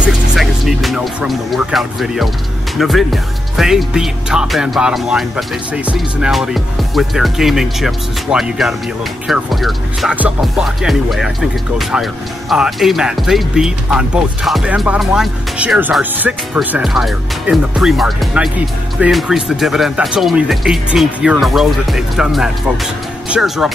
60 seconds need to know from the workout video. NVIDIA, they beat top and bottom line, but they say seasonality with their gaming chips is why you got to be a little careful here. Stock's up a buck anyway. I think it goes higher. Uh, AMAT, they beat on both top and bottom line. Shares are 6% higher in the pre-market. Nike, they increased the dividend. That's only the 18th year in a row that they've done that, folks. Shares are up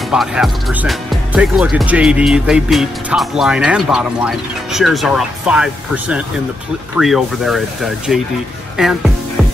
about half a percent. Take a look at JD. They beat top line and bottom line. Shares are up 5% in the pre over there at uh, JD. And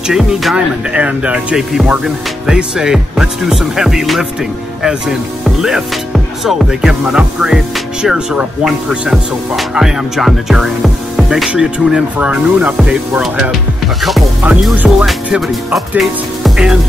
Jamie Dimon and uh, JP Morgan, they say, let's do some heavy lifting, as in Lyft. So they give them an upgrade. Shares are up 1% so far. I am Jon Najarian. Make sure you tune in for our noon update where I'll have a couple unusual activity updates and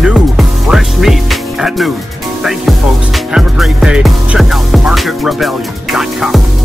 new fresh meat at noon. Thank you, folks. Have a great day. Check out marketrebellion.com.